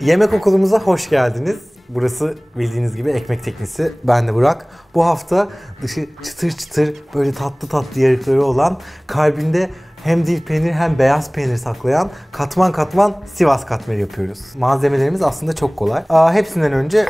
Yemek okulumuza hoş geldiniz. Burası bildiğiniz gibi ekmek teknisi. Ben de Burak. Bu hafta dışı çıtır çıtır böyle tatlı tatlı yarıkları olan kalbinde hem dil peynir hem beyaz peynir saklayan katman katman Sivas katmeri yapıyoruz. Malzemelerimiz aslında çok kolay. Aa, hepsinden önce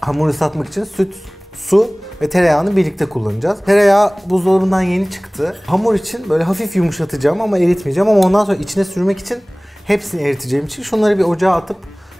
hamur ıslatmak için süt, su ve tereyağını birlikte kullanacağız. Tereyağı buzdolabından yeni çıktı. Hamur için böyle hafif yumuşatacağım ama eritmeyeceğim ama ondan sonra içine sürmek için hepsini eriteceğim için şunları bir ocağa atıp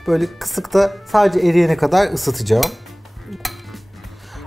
böyle kısıkta sadece eriyene kadar ısıtacağım.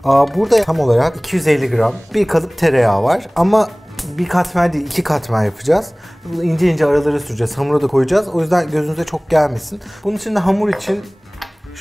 Aa, burada tam olarak 250 gram bir kalıp tereyağı var ama bir katmer değil iki katmer yapacağız. Bunu ince ince aralara süreceğiz. Hamura da koyacağız. O yüzden gözünüze çok gelmesin. Bunun için de hamur için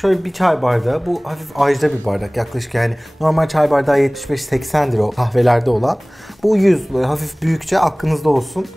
şöyle bir çay bardağı. Bu hafif ajda bir bardak. Yaklaşık yani normal çay bardağı 75-80'dir o kahvelerde olan. Bu 100 böyle hafif büyükçe aklınızda olsun.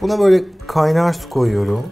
Buna böyle kaynar su koyuyorum.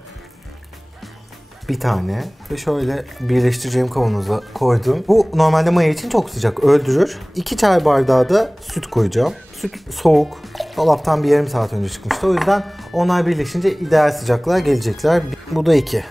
Bir tane ve şöyle birleştireceğim kavanoza koydum. Bu normalde maya için çok sıcak, öldürür. 2 çay bardağı da süt koyacağım. Süt soğuk. Dolaptan bir yarım saat önce çıkmıştı. O yüzden onlar birleşince ideal sıcaklığa gelecekler. Bu da 2.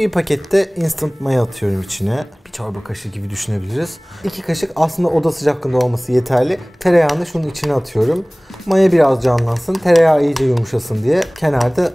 Bir pakette instant maya atıyorum içine. Bir çorba kaşığı gibi düşünebiliriz. İki kaşık aslında oda sıcaklığında olması yeterli. Tereyağını şunun içine atıyorum. Maya biraz canlansın, tereyağı iyice yumuşasın diye kenarda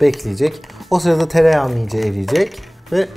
bekleyecek. O sırada tereyağım iyice eriyecek ve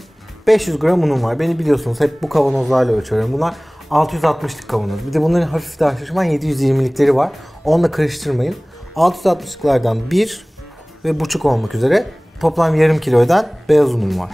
500 gram unum var. Beni biliyorsunuz hep bu kavanozlarla ölçüyorum. Bunlar 660'lık kavanoz. Bir de bunların hafif daha şaşırman 720'likleri var. Onunla karıştırmayın. 660'lıklardan bir ve buçuk olmak üzere toplam yarım kilodan beyaz unum var.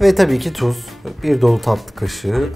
Ve tabii ki tuz. Bir dolu tatlı kaşığı.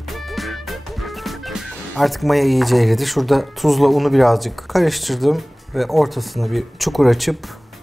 Artık maya iyice eridi. Şurada tuzla unu birazcık karıştırdım ve ortasına bir çukur açıp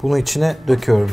bunu içine döküyorum.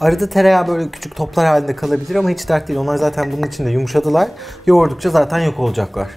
Arada tereyağı böyle küçük toplar halinde kalabilir ama hiç dert değil. Onlar zaten bunun içinde yumuşadılar. Yoğurdukça zaten yok olacaklar.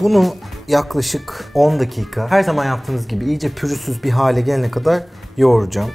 Bunu yaklaşık 10 dakika her zaman yaptığınız gibi iyice pürüzsüz bir hale gelene kadar yoğuracağım.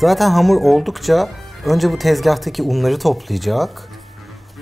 Zaten hamur oldukça önce bu tezgahtaki unları toplayacak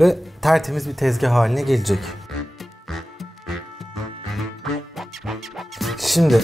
ve tertemiz bir tezgah haline gelecek. Şimdi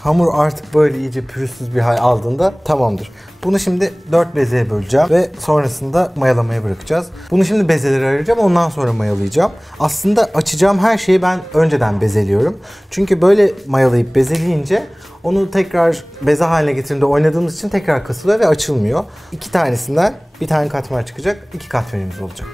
hamur artık böyle iyice pürüzsüz bir hal aldığında tamamdır. Bunu şimdi 4 bezeye böleceğim ve sonrasında mayalamaya bırakacağız. Bunu şimdi bezelere ayıracağım ondan sonra mayalayacağım. Aslında açacağım her şeyi ben önceden bezeliyorum. Çünkü böyle mayalayıp bezeleyince onu tekrar beze haline getirdiğinde oynadığımız için tekrar kasılıyor ve açılmıyor. İki tanesinden bir tane katmer çıkacak, iki katmerimiz olacak.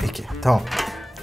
Peki, tamam.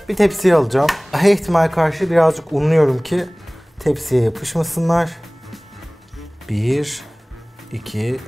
Bir tepsiye alacağım. Her ihtimal karşı birazcık unluyorum ki tepsiye yapışmasınlar. 1, 2,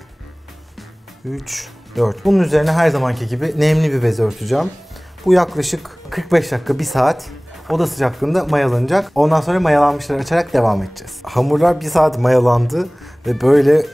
3, 4. Bunun üzerine her zamanki gibi nemli bir bez örteceğim. Bu yaklaşık 45 dakika, 1 saat oda sıcaklığında mayalanacak. Ondan sonra mayalanmışları açarak devam edeceğiz. Hamurlar 1 saat mayalandı ve böyle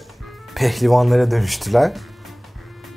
pehlivanlara dönüştüler.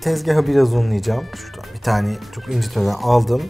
Tezgahı biraz unlayacağım. Şuradan bir tane çok incitmeden aldım.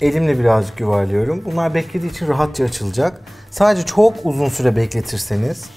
Elimle birazcık yuvarlıyorum. Bunlar beklediği için rahatça açılacak. Sadece çok uzun süre bekletirseniz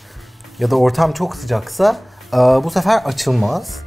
ya da ortam çok sıcaksa bu sefer açılmaz.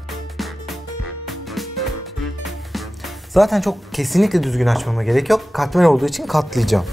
Zaten çok kesinlikle düzgün açmama gerek yok. Katmer olduğu için katlayacağım.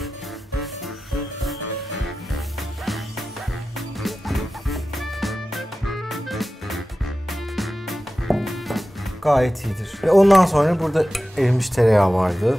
Gayet iyidir. Ve ondan sonra burada erimiş tereyağı vardı.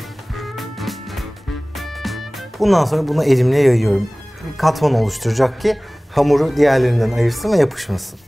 Bundan sonra bunu elimle yayıyorum. Katman oluşturacak ki hamuru diğerlerinden ayırsın ve yapışmasın.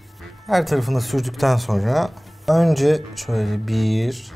Her tarafına sürdükten sonra önce şöyle bir,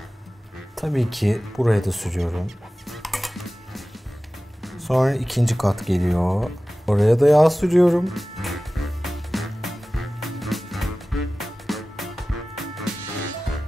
tabii ki buraya da sürüyorum. Sonra ikinci kat geliyor. Oraya da yağ sürüyorum.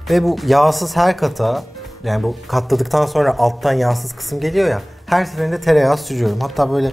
Ve bu yağsız her kata, yani bu katladıktan sonra alttan yağsız kısım geliyor ya, her seferinde tereyağı sürüyorum. Hatta böyle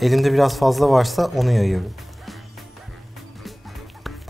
elimde biraz fazla varsa onu yayıyorum.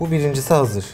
Bu birincisi hazır.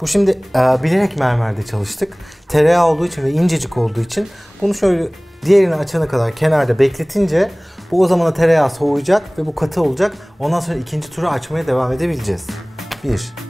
Bu şimdi e, bilerek mermerde çalıştık. Tereyağı olduğu için ve incecik olduğu için bunu şöyle diğerini açana kadar kenarda bekletince Bu o zamana tereyağı soğuyacak ve bu katı olacak. Ondan sonra ikinci turu açmaya devam edebileceğiz. 1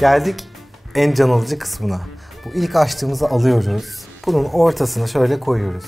Geldik en can alıcı kısmına. Bu ilk açtığımızı alıyoruz. Bunun ortasına şöyle koyuyoruz.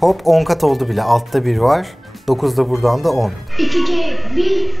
Hop 10 kat oldu bile. Altta bir var. 9 da buradan da 10. 2C 1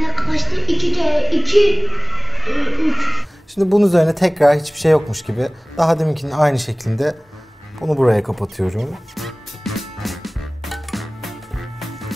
ne kaçtı? 2C 2 3 Şimdi bunun üzerine tekrar hiçbir şey yokmuş gibi daha deminkinin aynı şeklinde bunu buraya kapatıyorum.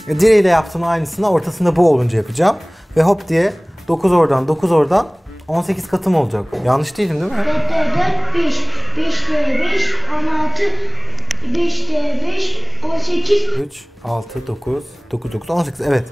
E, direğiyle yaptığım aynısını ortasında bu olunca yapacağım. Ve hop diye 9 oradan 9 oradan 18 katım olacak. Yanlış değilim değil mi? 4D 4 5 5D 5 16 5D 5 18 3, 6, 9, 9, 9, 18 evet.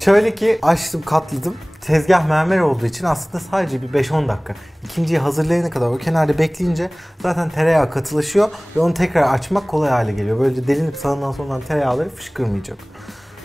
Şöyle ki açtım katladım. Tezgah mermer olduğu için aslında sadece bir 5-10 dakika. İkinciyi hazırlayana kadar o kenarda bekleyince zaten tereyağı katılaşıyor ve onu tekrar açmak kolay hale geliyor. Böylece delinip sağından solundan tereyağları fışkırmayacak.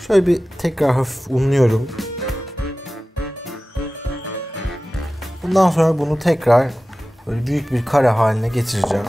Şöyle bir tekrar hafif unluyorum. Bundan sonra bunu tekrar böyle büyük bir kare haline getireceğim.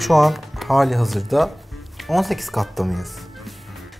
Şu an hali hazırda 18 katta mıyız?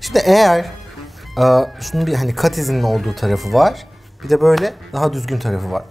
Şimdi eğer e, şunun bir hani kat izinin olduğu tarafı var. Bir de böyle daha düzgün tarafı var.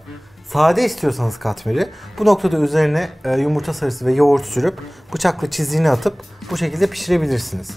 Sade istiyorsanız katmeri bu noktada üzerine e, yumurta sarısı ve yoğurt sürüp bıçakla çizdiğini atıp bu şekilde pişirebilirsiniz.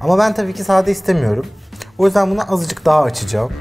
Ama ben tabii ki sade istemiyorum. O yüzden bunu azıcık daha açacağım.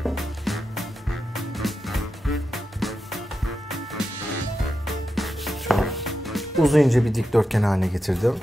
Şöyle uzun ince bir dikdörtgen haline getirdim.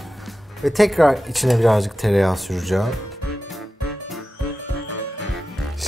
Ve tekrar içine birazcık tereyağı süreceğim.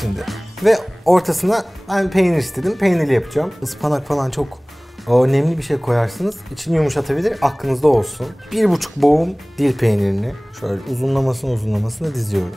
Şimdi ve ortasına ben peynir istedim. Peynirli yapacağım. Ispanak falan çok o, nemli bir şey koyarsınız. İçini yumuşatabilir. Aklınızda olsun. Bir buçuk boğum dil peynirini şöyle uzunlamasına uzunlamasına diziyorum.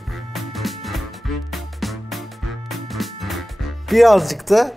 Birazcık da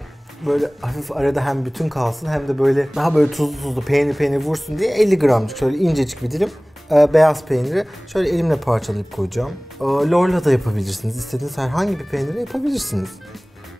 böyle hafif arada hem bütün kalsın hem de böyle daha böyle tuzlu tuzlu peynir peynir vursun diye 50 gramcık şöyle incecik bir dilim e, beyaz peyniri şöyle elimle parçalayıp koyacağım. E, lorla da yapabilirsiniz. İstediğiniz herhangi bir peyniri yapabilirsiniz.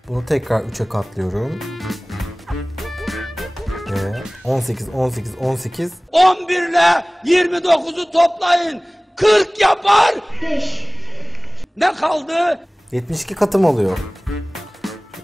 Bunu tekrar 3'e katlıyorum. Ve 18, 18, 18. 11 ile 29'u toplayın. 40 yapar. 5 Ne kaldı? 72 katım oluyor.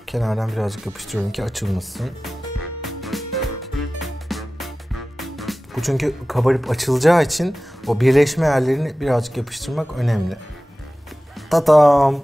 Kenardan birazcık yapıştırıyorum ki açılmasın. Bu çünkü kabarıp açılacağı için o birleşme yerlerini birazcık yapıştırmak önemli. Tatam.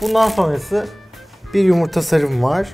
Bundan sonrası bir yumurta sarım var.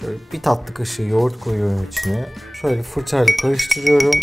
Şöyle bir tatlı kaşığı yoğurt koyuyorum içine. Şöyle fırçayla karıştırıyorum.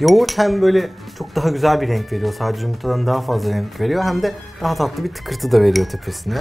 Yoğurt hem böyle çok daha güzel bir renk veriyor. Sadece yumurtadan daha fazla renk veriyor. Hem de daha tatlı bir tıkırtı da veriyor tepesine.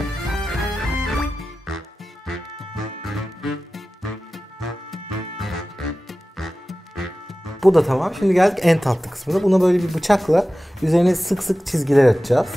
Bu da tamam. Şimdi geldik en tatlı kısmına. Buna böyle bir bıçakla üzerine sık sık çizgiler atacağız.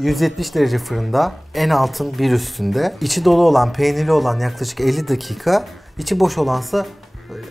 ...170 derece fırında, en altın bir üstünde. içi dolu olan, peynirli olan yaklaşık 50 dakika, içi boş olansa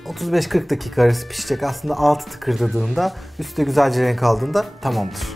35-40 dakika arası pişecek. Aslında altı tıkırdadığında, üstü de güzelce renk aldığında tamamdır.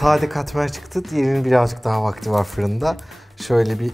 Sade katmer çıktı. Diğerinin birazcık daha vakti var fırında. Şöyle bir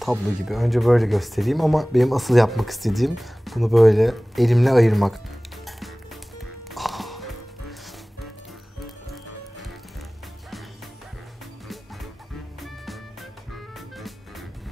tablo gibi. Önce böyle göstereyim ama benim asıl yapmak istediğim bunu böyle elimle ayırmak.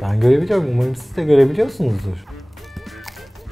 Ben görebiliyorum. Umarım siz de görebiliyorsunuzdur.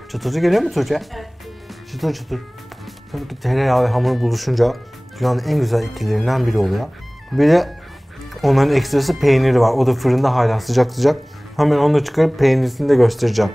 Çıtırcı geliyor mu Tuğçe? Evet. Çıtır çıtır. Tabii ki tereyağı ve hamur buluşunca dünyanın en güzel ikililerinden biri oluyor. Bir de onların ekstrası peyniri var. O da fırında hala sıcak sıcak. Hemen onu da çıkarıp peynirisini de göstereceğim.